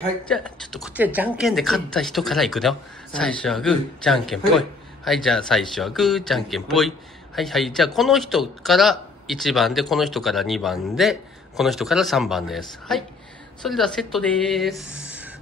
はい。じゃあ、ちょっとこっちでじゃんけんで勝った人からいくよ。最初はグー、じゃんけんぽい。はいはい、じゃあ最初はグー、じゃんけんぽい。はいはい、じゃあこの人から1番で、この人から2番で、この人から3番です。はい。それではセットです。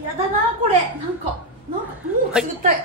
やだなこれなんかなんかもうくすぐったい、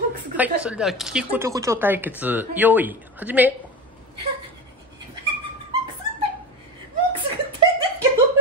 もうくすぐったい、はい、それでは聞きこちょこちょ対決、用意、始め。もうくすぐったいんですけど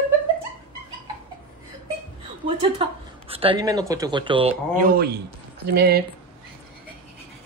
終わっちゃった2人目のこちょこちょは、い用意、始め。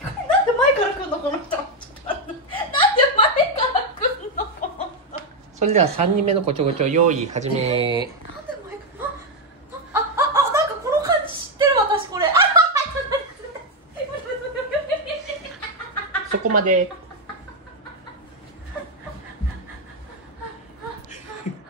なんで前から来んのこの人なんで前から来んのこの人それでは3人目のこちょこちょ、用意、始め。なんで前からああああなんかこの感じ知ってる私これあ そこまで。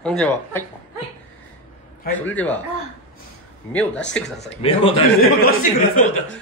それでは、はい。はいそ。れでは、目を出してください。目を出してください。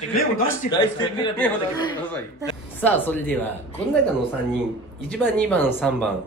目を出してください。目を出してください。さあ、それでは、この中の3人、1番、2番、3番、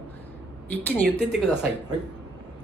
一気に言ってってください。はい。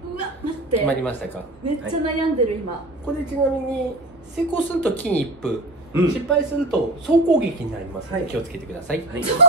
うわ待って決まりましたか？めっちゃ悩んでる今これちなみに、成功すると金一封、うん失敗すると総攻撃になりますので、はい気をつけてください。はい。総攻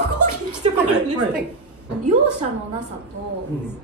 撃とかあるんですね、はい容赦のなさと、うん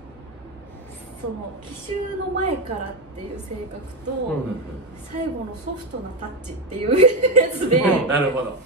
その奇襲の前からっていう性格と、うん最後のソフトなタッチっていう やつで、うんなるほど。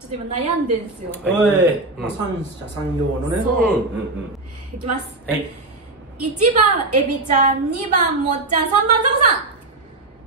ちょっと今悩んでんですよ、はい。まあ、三者三様のね。そう。うんうんうん。いきます。はい。1番エビちゃん。2番もっちゃん。3番タコさ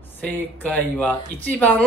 正解は1番、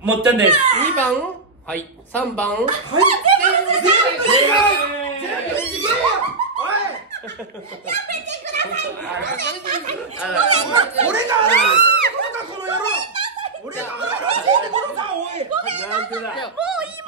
もっちゃんです。2番、はい、3番、はい。俺が洗う、この野郎。俺が洗うのか、おい。なんでだ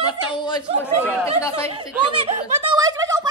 またお会い。しましょう。ってください。ごめん、またお会い。しましょうバ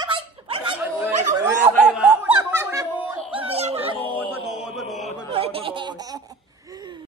イバイバイバイおい。ごめんなさい。わ